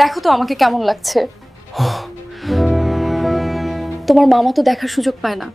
দেখো তো আমাকে কেমন লাগছে। তোমার মামা তো দেখার সুযোগ পায় না।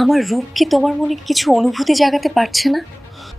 আমার রূপ কি তোমার মনে কিছু অনুভূতি জাগাতে পারছে না?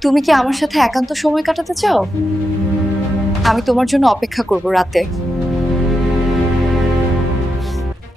তুমি কি আমার সাথে একান্ত সময় কাটাতে চাও? আমি তোমার জন্য অপেক্ষা করব রাতে।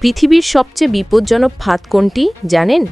পৃথিবীর সবচেয়ে বিপজ্জনক ফাঁদ কোনটি জানেন?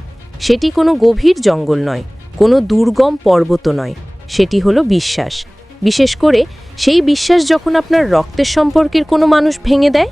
সেটি কোনো গভীর জঙ্গল নয়, কোনো দুর্গম পর্বত নয়, সেটি হলো বিশ্বাস। বিশেষ করে সেই বিশ্বাস যখন আপনার রক্তের সম্পর্কের কোনো মানুষ ভেঙে দেয়?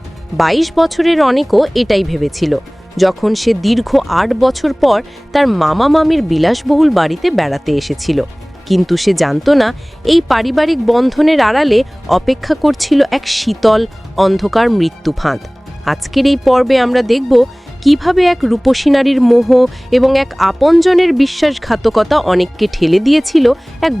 বাইশ বছরের অনেকও এটাই ভেবেছিল। যখন সে দীর্ঘ আট বছর পর তার মামা মামির বিলাসবহুল বাড়িতে বেড়াতে এসেছিল। কিন্তু সে জানত না এই পারিবারিক বন্ধনের আড়ালে অপেক্ষা করছিল এক শীতল, অন্ধকার মৃত্যু ফাঁদ। আজকের এই পর্বে আমরা দেখব কীভাবে এক রূপসী নারীর মোহ এবং এক আপনজনের বিশ্বাসঘাতকতা অনেককে ঠেলে দিয়েছিল এক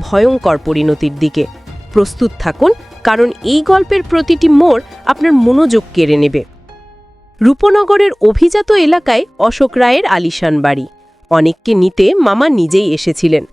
ভয়ঙ্কর পরিণতির দিকে। প্রস্তুত থাকুন, কারণ এই গল্পের প্রতিটি মোড় আপনার মনোযোগ কেড়ে নেবে। রূপনগরের অভিজাত এলাকায় অশোক রায়ের আলিশান বাড়ি। অনেককে নিতে মামা নিজেই এসেছিলেন।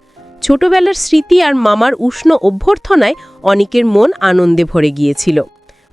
ছোটবেলার স্মৃতি আর মামার উষ্ণ অভ্যর্থনায় অনেকের মন আনন্দে ভরে গিয়েছিল।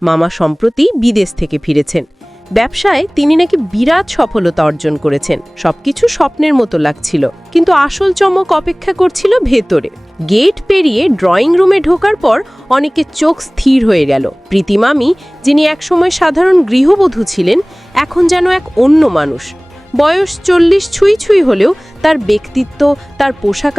মামা সম্প্রতি বিদেশ থেকে ফিরেছেন। ব্যবসায় তিনি নাকি বিরাট সফলতা অর্জন করেছেন। সবকিছু স্বপ্নের মতো লাগছিল। কিন্তু আসল চমক অপেক্ষা করছিল ভেতরে। গেট পেরিয়ে ড্রয়িং রুমে ঢোকার পর অনেকে চোখ স্থির হয়ে গেল। প্রীতিমামি যিনি একসময় সাধারণ গৃহবধূ ছিলেন, এখন যেন এক অন্য মানুষ। বয়স চল্লিশ ছুঁই ছুঁই হলেও তার ব্যক্তিত্ব, তার পোশাক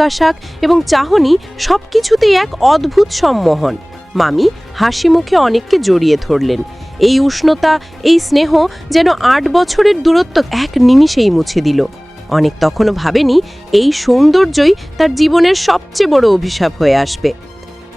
আশাক এবং চাহনি সব কিছুতেই এক অদ্ভুত সম্মোহন। মামি হাসি মুখে অনেককে জড়িয়ে ধরলেন। এই উষ্ণতা, এই স্নেহ যেন আট বছরের দূরত্ব এক নিমিষেই মুছে দিল। অনেক তখনও ভাবেনি এই সৌন্দর্যই তার জীবনের সবচেয়ে বড় অভিশাপ হয়ে আসবে।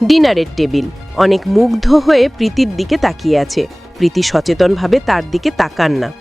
ডিনারের টেবিল, অনেক মুগ্ধ হয়ে প্রীতির দিকে তাকিয়ে আছে। প্রীতি সচেতনভাবে তার দিকে তাকান না।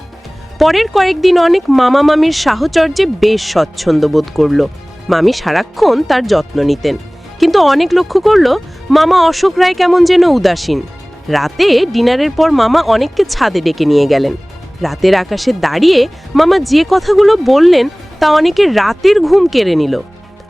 পরের কয়েকদিন অনেক মামা মামির সাহচর্যে বেশ স্বচ্ছন্দ বোধ করল। মামি সারাক্ষণ তার যত্ন নিতেন। কিন্তু অনেক লক্ষ্য করল, মামা অশোক রায় কেমন যেন উদাসীন। রাতে ডিনারের পর মামা অনেককে ছাদে ডেকে নিয়ে গেলেন। রাতের আকাশে দাঁড়িয়ে মামা যে কথাগুলো বললেন তা অনেকে রাতের ঘুম কেড়ে নিল।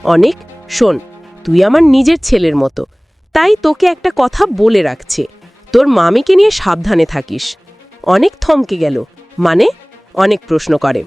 অনেক, শোন, তুই আমার নিজের ছেলের মতো। তাই তোকে একটা কথা বলে রাখছে। তোর মামিকে নিয়ে সাবধানে থাকিস। অনেক থমকে গেল। মানে? অনেক প্রশ্ন করে।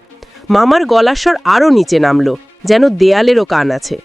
মামার গলাস্বর আরও নিচে নামলো, যেন দেয়ালেরও কান আছে।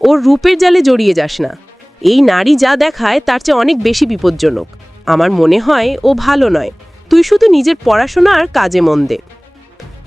ওর রূপের জালে জড়িয়ে যাস না। এই নারী যা দেখায় তার চেয়ে অনেক বেশি বিপজ্জনক। আমার মনে হয় ও ভালো নয়। তুই শুধু নিজের পড়াশোনা আর কাজে মন দে।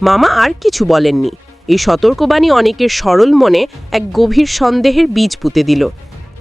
মামা আর কিছু বলেননি। এই সতর্কবাণী অনেকের সরল মনে এক গভীর সন্দেহের বীজ পুঁতে দিল।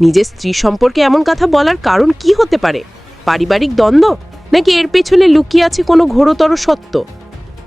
নিজের স্ত্রী সম্পর্কে এমন কথা বলার কারণ কি হতে পারে? পারিবারিক দ্বন্দ্ব? নাকি এর পেছনে লুকিয়ে আছে কোনো ঘোরতর সত্য?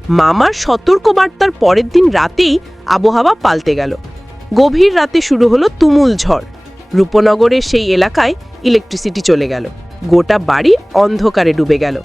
মামার সতর্ক বার্তার পরের দিন রাতেই আবহাওয়া পাল্টে গেল। গভীর রাতে শুরু হলো তুমুল ঝড়। রূপনগরের সেই এলাকায় ইলেকট্রিসিটি চলে গেল। গোটা বাড়ি অন্ধকারে ডুবে গেল।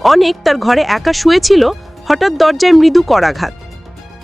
অনেক তার ঘরে একা শুয়েছিল হঠাৎ দরজায় মৃদু করাঘাত।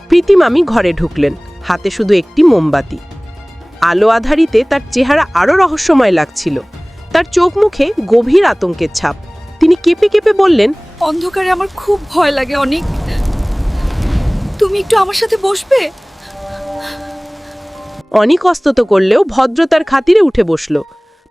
প্রীতিমামি ঘরে ঢুকলেন হাতে শুধু একটি মোমবাতি। আলো আধারিতে তার চেহারা আরও রহস্যময় লাগছিল। তার চোখ মুখে গভীর আতঙ্কের ছাপ। তিনি কেঁপে কেঁপে বললেন অন্ধকারে আমার খুব ভয় লাগে অনেক। তুমি একটু আমার সাথে বসবে? অনেক অস্তত করলেও ভদ্রতার খাতিরে উঠে বসল।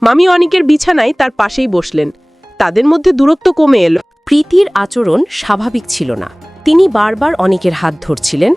মামি অনেকের বিছানায় তার পাশেই বসলেন। তাদের মধ্যে দূরত্ব কমে এলো। প্রীতির আচরণ স্বাভাবিক ছিল না। তিনি বারবার অনেকের হাত ধরছিলেন।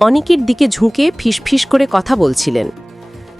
অনেকের দিকে ঝুঁকে ফিসফিস করে কথা বলছিলেন।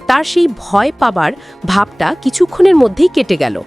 তার সেই ভয় পাবার ভাবটা কিছুক্ষণের মধ্যেই কেটে গেল।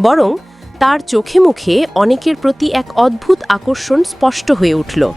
বরং তার চোখে মুখে অনেকের প্রতি এক অদ্ভুত আকর্ষণ স্পষ্ট হয়ে উঠল,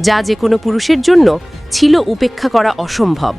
যা যে কোনো পুরুষের জন্য ছিল উপেক্ষা করা অসম্ভব।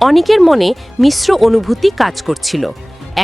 অনেকের মনে মিশ্র অনুভূতি কাজ করছিল।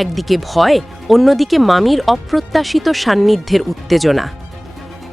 একদিকে ভয়, অন্যদিকে মামির অপ্রত্যাশিত সান্নিধ্যের উত্তেজনা।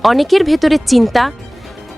অনেকের ভেতরে চিন্তা,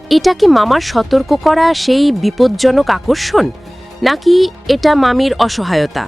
এটা কি মামার সতর্ক করা সেই বিপজ্জনক আকর্ষণ, নাকি এটা মামির অসহায়তা?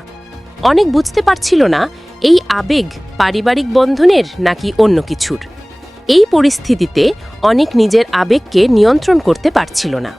অনেক বুঝতে পারছিল না এই আবেগ পারিবারিক বন্ধনের নাকি অন্য কিছুর। এই পরিস্থিতিতে অনেক নিজের আবেগকে নিয়ন্ত্রণ করতে পারছিল না।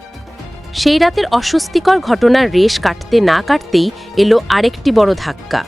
সেই রাতের অস্বস্তিকর ঘটনার রেশ কাটতে না কাটতেই এলো আরেকটি বড় ধাক্কা।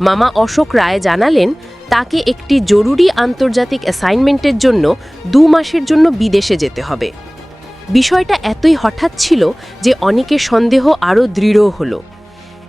মামা অশোক রায় জানালেন, তাকে একটি জরুরি আন্তর্জাতিক অ্যাসাইনমেন্টের জন্য দু মাসের জন্য বিদেশে যেতে হবে। বিষয়টা এতই হঠাৎ ছিল যে অনেকের সন্দেহ আরও দৃঢ় হলো।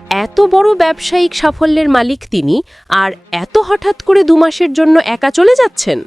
এত বড় ব্যবসায়িক সাফল্যের মালিক তিনি, আর এত হঠাৎ করে দু মাসের জন্য একা চলে যাচ্ছেন?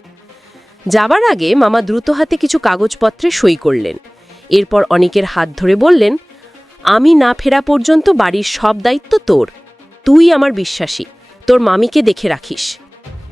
যাবার আগে মামা দ্রুত হাতে কিছু কাগজপত্রে সই করলেন। এরপর অনেকের হাত ধরে বললেন, আমি না ফেরা পর্যন্ত বাড়ির সব দায়িত্ব তোর। তুই আমার বিশ্বাসী। তোর মামিকে দেখে রাখিস।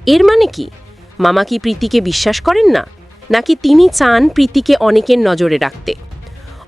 এর মানে কি? মামা কি প্রীতিকে বিশ্বাস করেন না? নাকি তিনি চান প্রীতিকে অনেকের নজরে রাখতে?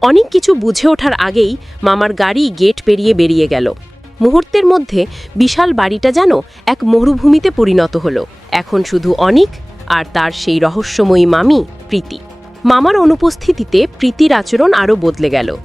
অনেক কিছু বুঝে ওঠার আগেই মামার গাড়ি গেট পেরিয়ে বেরিয়ে গেল। মুহূর্তের মধ্যে বিশাল বাড়িটা যেন এক মরুভূমিতে পরিণত হলো। এখন শুধু অনিক আর তার সেই রহস্যময়ী মামি, প্রীতি। মামার অনুপস্থিতিতে প্রীতির আচরণ আরও বদলে গেল।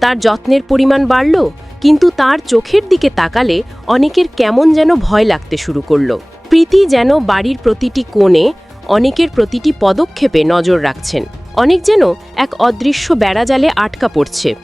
তার যত্নের পরিমাণ বাড়ল কিন্তু তার চোখের দিকে তাকালে অনেকের কেমন যেন ভয় লাগতে শুরু করল। প্রীতি যেন বাড়ির প্রতিটি কোণে অনেকের প্রতিটি পদক্ষেপে নজর রাখছেন। অনেক যেন এক অদৃশ্য বেড়াজালে আটকা পড়ছে।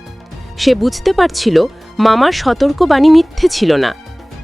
সে বুঝতে পারছিল মামার সতর্কবাণী মিথ্যে ছিল না।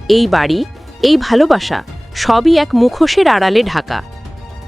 এই বাড়ি, এই ভালোবাসা সবই এক মুখোশের আড়ালে ঢাকা।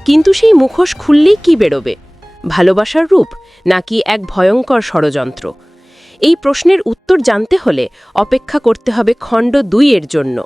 কিন্তু সেই মুখোশ খুললেই কি বেরোবে? ভালোবাসার রূপ নাকি এক ভয়ঙ্কর ষড়যন্ত্র? এই প্রশ্নের উত্তর জানতে হলে অপেক্ষা করতে হবে খণ্ড দুই এর জন্য।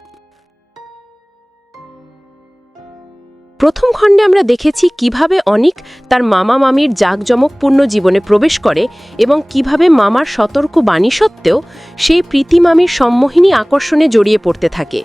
প্রথম খণ্ডে আমরা দেখেছি কীভাবে অনিক তার মামা মামির জাঁকজমকপূর্ণ জীবনে প্রবেশ করে এবং কীভাবে মামার সতর্ক বাণী সত্ত্বেও সেই প্রীতি মামির সম্মোহিনী আকর্ষণে জড়িয়ে পড়তে থাকে।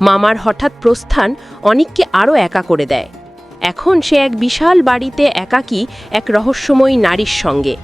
মামার হঠাৎ প্রস্থান অনিককে আরও একা করে দেয়। এখন সে এক বিশাল বাড়িতে একাকী এক রহস্যময়ী নারীর সঙ্গে।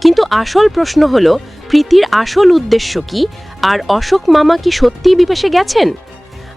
কিন্তু আসল প্রশ্ন হল, প্রীতির আসল উদ্দেশ্য কি? আর অশোক মামা কি সত্যিই বিপাশে গেছেন?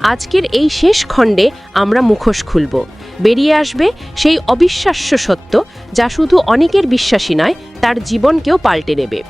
আজকের এই শেষ খণ্ডে আমরা মুখোশ খুলব। বেরিয়ে আসবে সেই অবিশ্বাস্য সত্য যা শুধু অনেকের বিশ্বাসী নয়, তার জীবনকেও পাল্টে নেবে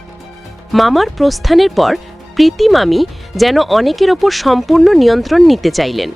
মামার প্রস্থানের পর প্রীতি মামি যেন অনেকের ওপর সম্পূর্ণ নিয়ন্ত্রণ নিতে চাইলেন।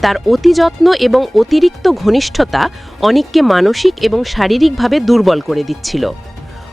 তার অতি যত্ন এবং অতিরিক্ত ঘনিষ্ঠতা অনেককে মানসিক এবং শারীরিকভাবে দুর্বল করে দিচ্ছিল।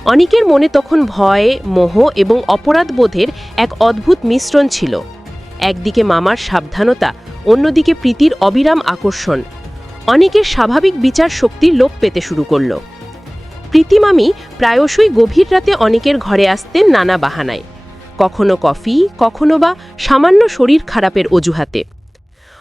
অনেকের মনে তখন ভয়, মোহ এবং অপরাধবোধের এক অদ্ভুত মিশ্রণ ছিল। একদিকে মামার সাবধানতা, অন্যদিকে প্রীতির অবিরাম আকর্ষণ। অনেকের স্বাভাবিক বিচার শক্তির লোপ পেতে শুরু করল। প্রীতিমামি প্রায়শই গভীর রাতে অনেকের ঘরে আসতেন নানা বাহানায়। কখনো কফি, কখনো বা সামান্য শরীর খারাপের অজুহাতে।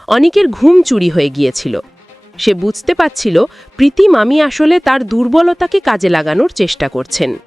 অনেকের ঘুম চুরি হয়ে গিয়েছিল। সে বুঝতে পারছিল প্রীতি মামি আসলে তার দুর্বলতাকে কাজে লাগানোর চেষ্টা করছেন।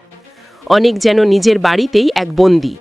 অনেক যেন নিজের বাড়িতেই এক বন্দি।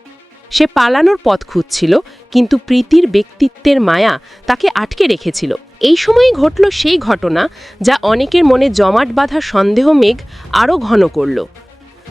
সে পালানোর পথ খুঁজছিল, কিন্তু প্রীতির ব্যক্তিত্বের মায়া তাকে আটকে রেখেছিল। এই সময়ই ঘটল সেই ঘটনা যা অনেকের মনে জমাট বাঁধা সন্দেহ মেঘ আরও ঘন করল।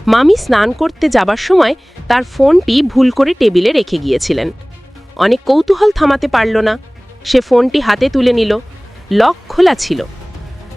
মামি স্নান করতে যাবার সময় তার ফোনটি ভুল করে টেবিলে রেখে গিয়েছিলেন। অনেক কৌতূহল থামাতে পারল না। সে ফোনটি হাতে তুলে নিল। লক খোলা ছিল।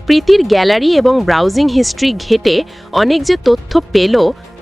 প্রীতির গ্যালারি এবং ব্রাউজিং হিস্ট্রি ঘেটে অনেক যে তথ্য পেল,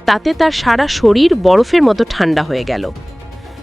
তাতে তার সারা শরীর বরফের মতো ঠান্ডা হয়ে গেল।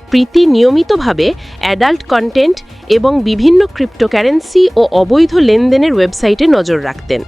প্রীতি নিয়মিতভাবে অ্যাডাল্ট কন্টেন্ট এবং বিভিন্ন ক্রিপ্টোকারেন্সি ও অবৈধ লেনদেনের ওয়েবসাইটে নজর রাখতেন।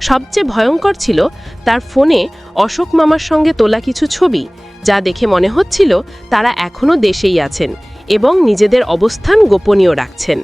সবচেয়ে ভয়ঙ্কর ছিল তার ফোনে অশোক মামার সঙ্গে তোলা কিছু ছবি, যা দেখে মনে হচ্ছিল তারা এখনও দেশেই আছেন এবং নিজেদের অবস্থান গোপনীয় রাখছেন।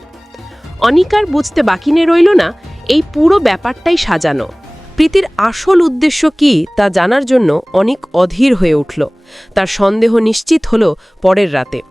অনিকার বুঝতে বাকি নে রইল না, এই পুরো ব্যাপারটাই সাজানো। প্রীতির আসল উদ্দেশ্য কি তা জানার জন্য অনেক অধীর হয়ে উঠল। তার সন্দেহ নিশ্চিত হল পরের রাতে।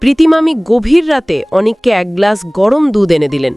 প্রীতিমামি গভীর রাতে অনেককে এক গ্লাস গরম দুধ এনে দিলেন।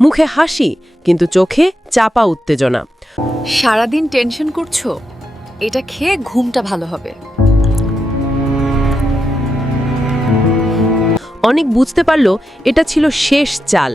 মুখে হাসি, কিন্তু চোখে চাপা উত্তেজনা। সারাদিন টেনশন করছ? এটা খেয়ে ঘুমটা ভালো হবে। অনেক বুঝতে পারল এটা ছিল শেষ চাল।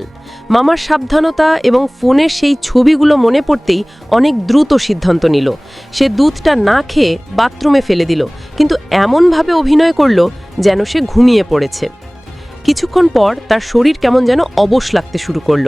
মামার সাবধানতা এবং ফোনের সেই ছবিগুলো মনে পড়তেই অনেক দ্রুত সিদ্ধান্ত নিল। সে দুধটা না খেয়ে বাথরুমে ফেলে দিল, কিন্তু এমনভাবে অভিনয় করল যেন সে ঘুমিয়ে পড়েছে। কিছুক্ষণ পর তার শরীর কেমন যেন অবশ লাগতে শুরু করল।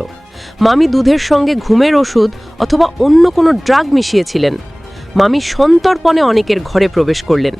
মামি দুধের সঙ্গে ঘুমের ওষুধ অথবা অন্য কোনো ড্রাগ মিশিয়েছিলেন। মামি সন্তর্পণে অনেকের ঘরে প্রবেশ করলেন।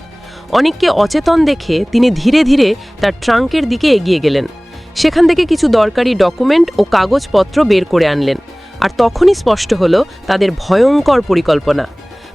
অনেককে অচেতন দেখে তিনি ধীরে ধীরে তার ট্রাঙ্কের দিকে এগিয়ে গেলেন। সেখান থেকে কিছু দরকারি ডকুমেন্ট ও কাগজপত্র বের করে আনলেন। আর তখনই স্পষ্ট হলো তাদের ভয়ঙ্কর পরিকল্পনা।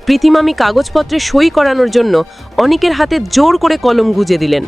প্রীতিমামি কাগজপত্রে সই করানোর জন্য অনেকের হাতে জোর করে কলম গুজে দিলেন।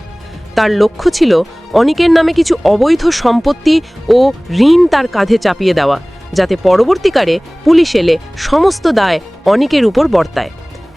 তার লক্ষ্য ছিল অনেকের নামে কিছু অবৈধ সম্পত্তি ও ঋণ তার কাঁধে চাপিয়ে দেওয়া, যাতে পরবর্তীকালে পুলিশ এলে সমস্ত দায় অনেকের উপর বর্তায়।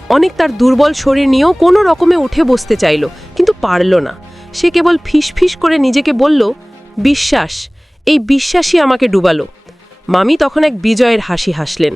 অনেক তার দুর্বল শরীর নিয়েও কোনো রকমে উঠে বসতে চাইল, কিন্তু পারল না। সে কেবল ফিসফিস করে নিজেকে বলল, বিশ্বাস, এই বিশ্বাসই আমাকে ডুবালো। মামি তখন এক বিজয়ের হাসি হাসলেন।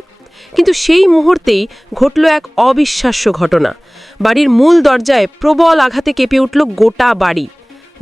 কিন্তু সেই মুহূর্তেই ঘটল এক অবিশ্বাস্য ঘটনা। বাড়ির মূল দরজায় প্রবল আঘাতে কেঁপে উঠল গোটা বাড়ি।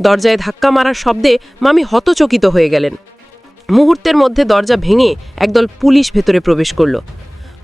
দরজায় ধাক্কা মারার শব্দে মামি হতচকিত হয়ে গেলেন। মুহূর্তের মধ্যে দরজা ভেঙে একদল পুলিশ ভেতরে প্রবেশ করল।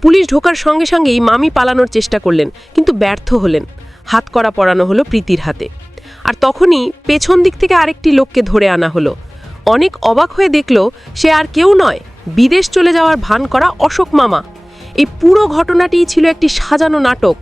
পুলিশ ঢোকার সঙ্গে সঙ্গেই মামি পালানোর চেষ্টা করলেন, কিন্তু ব্যর্থ হলেন। হাত করা পরানো হলো প্রীতির হাতে। আর তখনই পেছন দিক থেকে আরেকটি লোককে ধরে আনা হলো। অনেক অবাক হয়ে দেখল, সে আর কেউ নয়, বিদেশ চলে যাওয়ার ভান করা অশোক মামা। এই পুরো ঘটনাটিই ছিল একটি সাজানো নাটক।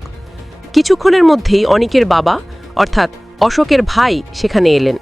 কিছুক্ষণের মধ্যেই অনিকের বাবা, অর্থাৎ অশোকের ভাই, সেখানে এলেন।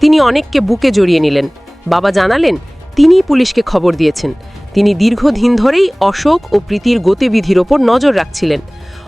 তিনি অনেককে বুকে জড়িয়ে নিলেন। বাবা জানালেন, তিনিই পুলিশকে খবর দিয়েছেন। তিনি দীর্ঘদিন ধরেই অশোক ও প্রীতির গতিবিধির ওপর নজর রাখছিলেন।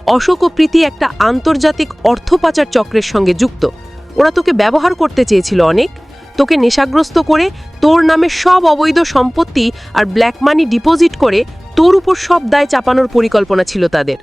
অশোক ও প্রীতি একটা আন্তর্জাতিক অর্থ পাচার চক্রের সঙ্গে যুক্ত। ওরা তোকে ব্যবহার করতে চেয়েছিল অনেক। তোকে নেশাগ্রস্ত করে তোর নামে সব অবৈধ সম্পত্তি আর ব্ল্যাক মানি ডিপোজিট করে তোর উপর সব দায় চাপানোর পরিকল্পনা ছিল তাদের।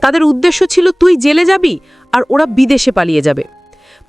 তাদের উদ্দেশ্য ছিল, তুই জেলে যাবি আর ওরা বিদেশে পালিয়ে যাবে।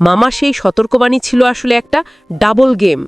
মামা সেই সতর্কবাণী ছিল আসলে একটা ডাবল গেম।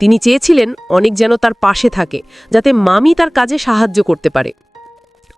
তিনি চেয়েছিলেন অনেক যেন তার পাশে থাকে, যাতে মামি তার কাজে সাহায্য করতে পারে।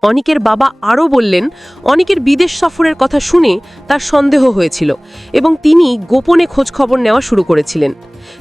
অনিকের বাবা আরও বললেন, অনিকের বিদেশ সফরের কথা শুনে তার সন্দেহ হয়েছিল এবং তিনি গোপনে খোঁজখবর নেওয়া শুরু করেছিলেন।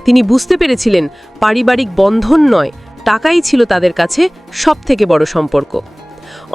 তিনি বুঝতে পেরেছিলেন, পারিবারিক বন্ধন নয়, টাকাই ছিল তাদের কাছে সবথেকে বড় সম্পর্ক।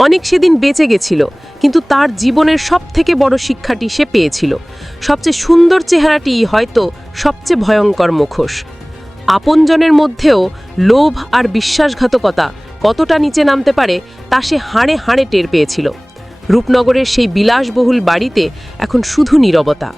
অনেক সেদিন বেঁচে গেছিল, কিন্তু তার জীবনের সব থেকে বড় শিক্ষাটি সে পেয়েছিল। সবচেয়ে সুন্দর চেহারাটি হয়তো সবচেয়ে ভয়ঙ্কর মুখোশ। আপনজনের মধ্যেও লোভ আর বিশ্বাসঘাতকতা কতটা নিচে নামতে পারে, তা সে হাড়ে হাড়ে টের পেয়েছিল। রূপনগরের সেই বিলাসবহুল বাড়িতে এখন শুধু নীরবতা।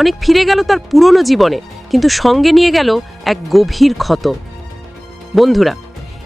অনেক ফিরে গেল তার পুরনো জীবনে, কিন্তু সঙ্গে নিয়ে গেল এক গভীর ক্ষত। বন্ধুরা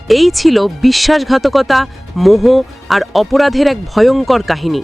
এই ছিল বিশ্বাসঘাতকতা, মোহ আর অপরাধের এক ভয়ঙ্কর কাহিনী।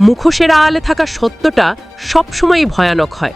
মুখোশের আড়ালে থাকা সত্যটা সবসময়ই ভয়ানক হয়।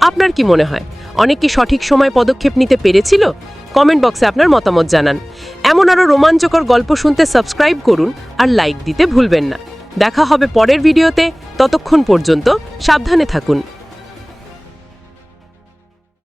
আপনার কি মনে হয়? অনেক কি সঠিক সময় পদক্ষেপ নিতে পেরেছিল? কমেন্ট বক্সে আপনার মতামত জানান। এমন আরও রোমাঞ্চকর গল্প শুনতে সাবস্ক্রাইব করুন আর লাইক দিতে ভুলবেন না। দেখা হবে পরের ভিডিওতে। ততক্ষণ পর্যন্ত সাবধানে থাকুন।